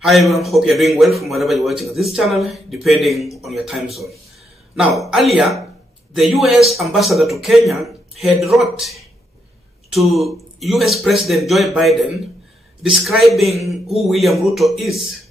Hi everyone, hope you're doing well from wherever you're watching this channel, depending on your time zone. Now, earlier, the US ambassador to Kenya had wrote to US President Joe Biden describing who William Ruto is.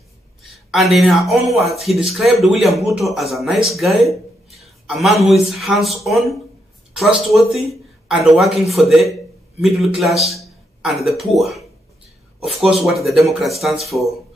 And in her own words, he described William Ruto as a nice guy, a man who is hands-on, trustworthy, and working for the middle class and the poor. Of course, what the Democrat stands for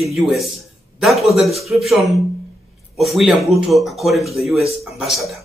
in US. That was the description of William Ruto according to the US ambassador.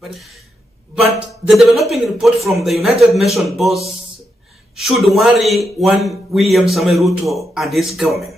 But, but the developing report from the United Nations boss should worry one William Samoei Ruto and his government.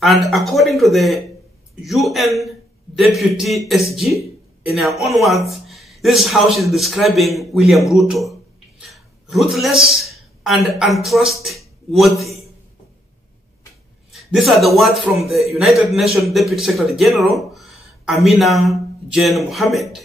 And according to the UN Deputy SG, in her own words, this is how she's describing William Ruto. Ruthless and untrustworthy. These are the words from the United Nations Deputy Secretary General, Amina Jane Mohammed.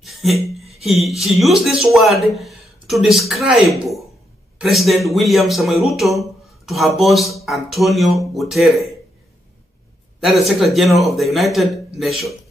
he, she used this word to describe President William Samoei Ruto to her boss Antonio Guterres. That is Secretary General of the United Nations.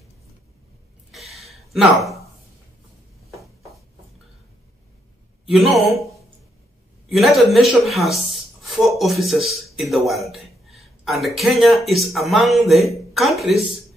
Now, you know, United Nations has four offices in the world, and Kenya is among the countries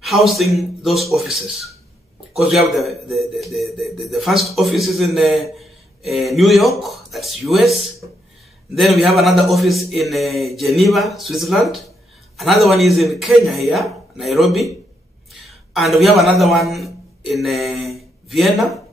housing those offices. Because we have the, the, the, the, the, first offices in uh, uh, New York, that's US. Then we have another office in uh, Geneva, Switzerland. Another one is in Kenya here, Nairobi. And we have another one in uh, Vienna,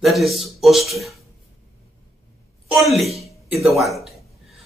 that is Austria. Only in the world.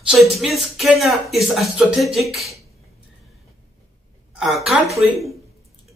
So it means Kenya is a strategic uh, country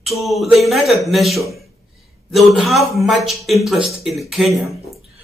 to the United Nations. They would have much interest in Kenya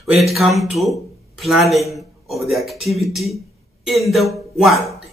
when it comes to planning of the activity in the world.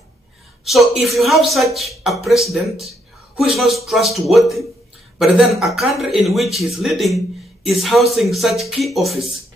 So if you have such a president who is not trustworthy, but then a country in which he's leading is housing such key office,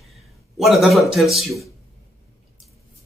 what that one tells you?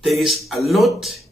There is a lot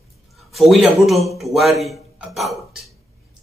for William Ruto to worry about.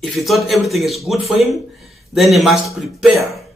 If he thought everything is good for him, then he must prepare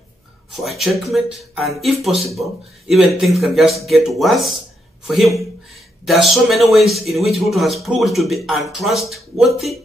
for a checkmate, and if possible, even things can just get worse for him. There are so many ways in which Ruto has proved to be untrustworthy,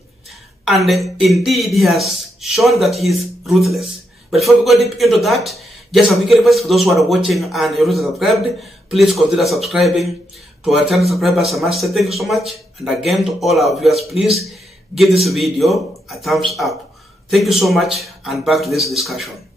and indeed he has shown that he is ruthless. But before we go deep into that, just a quick request for those who are watching and you're not subscribed, please consider subscribing to our channel subscribers. Must say thank you so much. And again, to all our viewers, please give this video a thumbs up. Thank you so much, and back to this discussion.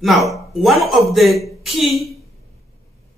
Now, one of the key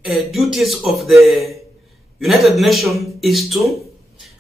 uh, duties of the United Nations is to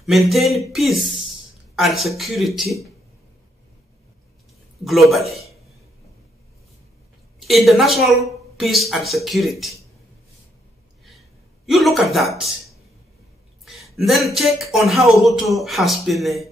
maintain peace and security globally. International peace and security. You look at that, then check on how Ruto has been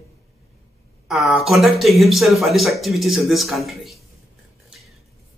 uh, conducting himself and his activities in this country.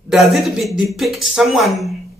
Does it depict someone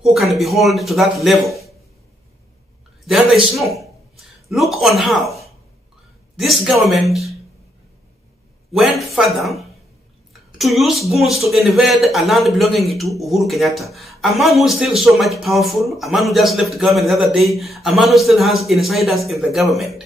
who can be held to that level? The answer is no. Look on how this government went further to use goons to invade a land belonging to Uhuru Kenyatta. A man who is still so much powerful, a man who just left government the other day, a man who still has insiders in the government.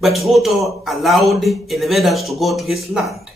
But Ruto allowed invaders to go to his land.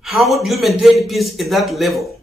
How do you maintain peace in that level?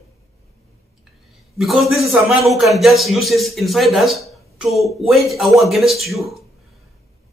Because this is a man who can just use his insiders to wage a war against you.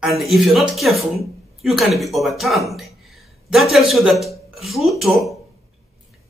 And if you're not careful, you can be overturned. That tells you that Ruto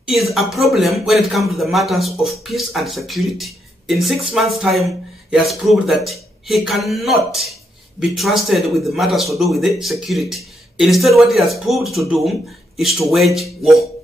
is a problem when it comes to the matters of peace and security. In six months' time, he has proved that he cannot be trusted with the matters to do with the security. Instead, what he has proved to do is to wage war.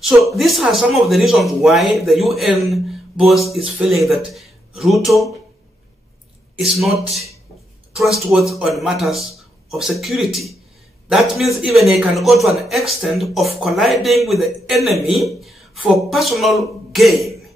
So these are some of the reasons why the UN boss is feeling that Ruto is not trustworthy on matters of security. That means even he can go to an extent of colliding with the enemy for personal gain.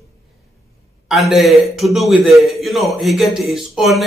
And uh, to do with the, you know, he get his own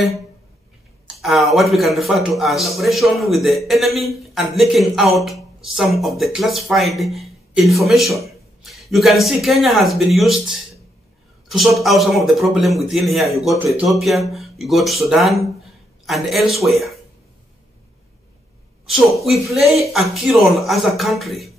uh, what we can refer to as collaboration with the enemy and leaking out some of the classified information. You can see Kenya has been used to sort out some of the problem within here. You go to Ethiopia, you go to Sudan, and elsewhere. So we play a key role as a country.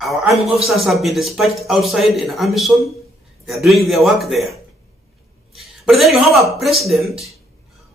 Our army officers have been dispatched outside in AMISOM. They are doing their work there. But then you have a president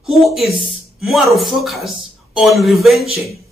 who is more focused on revenging.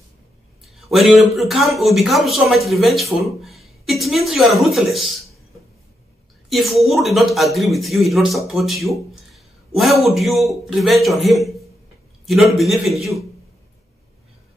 When you become, you become so much revengeful, it means you are ruthless. If Uhuru did not agree with you, he did not support you, why would you revenge on him? He did not believe in you.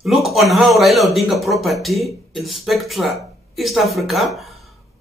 Look on how Raila Odinga property in Spectra, East Africa,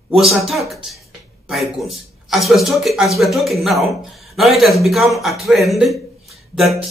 was attacked by goons. As we're talking, as we're talking now, now it has become a trend that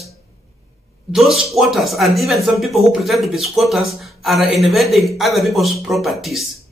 those squatters and even some people who pretend to be squatters are invading other people's properties.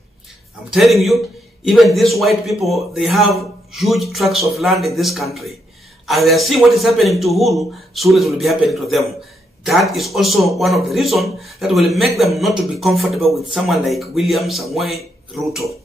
I'm telling you, even these white people, they have huge tracts of land in this country. And they are seeing what is happening to Uhuru, soon it will be happening to them. That is also one of the reasons that will make them not to be comfortable with someone like William Samoei Ruto.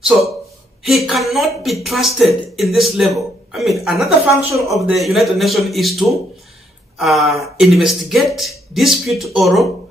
So, he cannot be trusted in this level. I mean, another function of the United Nations is to uh, investigate dispute or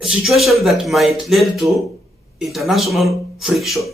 a situation that might lead to international friction.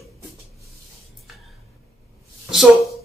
So,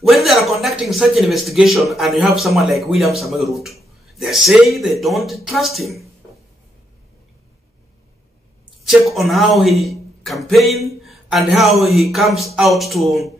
when they are conducting such an investigation and you have someone like William Samoei Ruto, they say they don't trust him. Check on how he campaign and how he comes out to,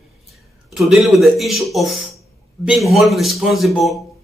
to deal with the issue of being held responsible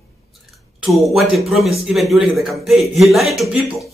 to what he promised even during the campaign. He lied to people.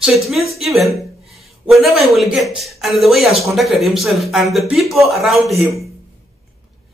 So it means even whenever he will get, and the way he has conducted himself, and the people around him,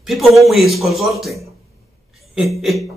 people whom he is consulting, there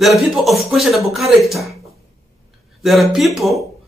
are people of questionable character. There are people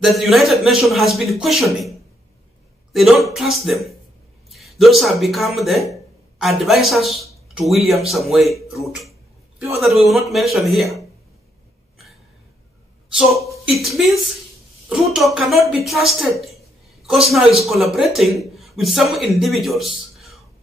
that the United Nations has been questioning. They don't trust them. Those have become the advisors to William Samoei Ruto. People that we will not mention here. So it means Ruto cannot be trusted because now he's collaborating with some individuals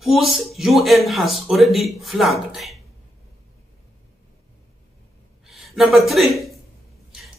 whose UN has already flagged. Number three,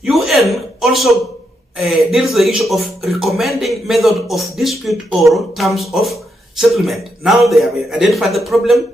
UN also uh, deals the issue of recommending method of dispute or terms of settlement. Now they have identified the problem,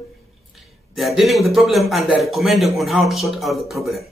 they are dealing with the problem, and they are recommending on how to sort out the problem.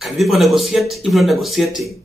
Can people negotiate? If not negotiating,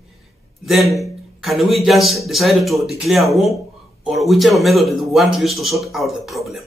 then can we just decide to declare war or whichever method we want to use to sort out the problem?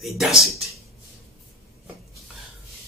They does it.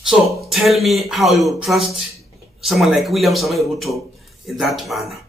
So tell me how you trust someone like William Samoei Ruto in that manner.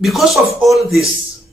Because of all this,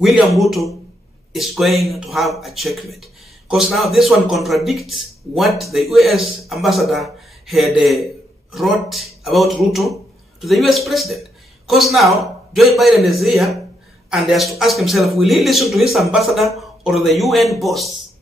William Ruto is going to have a checkmate. Because now this one contradicts what the US ambassador had uh, wrote about Ruto to the US president. Because now Joe Biden is here and he has to ask himself, will he listen to his ambassador or the UN boss?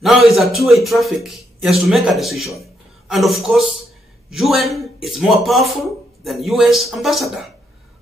Now it's a two-way traffic. He has to make a decision. And of course, UN is more powerful than US ambassador.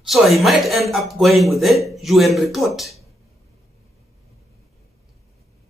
So he might end up going with the UN report.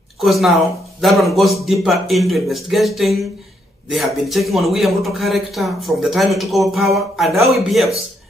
Because now that one goes deeper into investigating. They have been checking on William Ruto character from the time he took over power and how he behaves.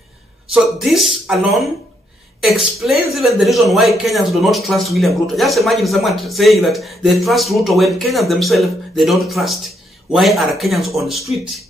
So this alone explains even the reason why Kenyans do not trust William Ruto. Just imagine someone saying that they trust Ruto when Kenyans themselves they don't trust. Why are Kenyans on the street?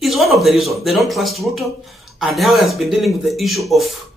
It's one of the reasons they don't trust Ruto and how he has been dealing with the issue of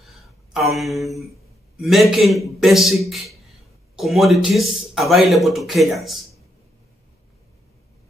um, making basic commodities available to Kenyans.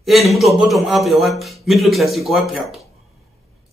Yeye ni mtu wa bottom up ya wapi? Middle class iko wapi hapo?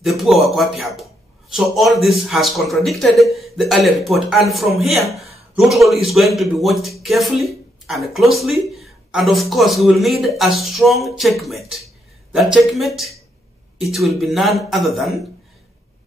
The poor wako wapi hapo? So all this has contradicted the earlier report. And from here, Ruto is going to be watched carefully and closely. And of course, we will need a strong checkmate. That checkmate, it will be none other than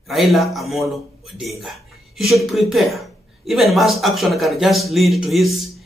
Raila Amolo Odinga. He should prepare. Even mass action can just lead to his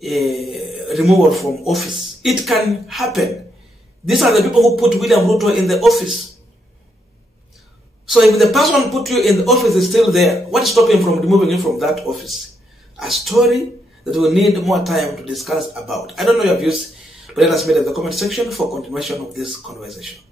uh, removal from office. It can happen. These are the people who put William Ruto in the office. So if the person put you in the office is still there, what is stopping him from removing you from that office? A story that we need more time to discuss about. I don't know your views, but let us meet in the comment section for continuation of this conversation.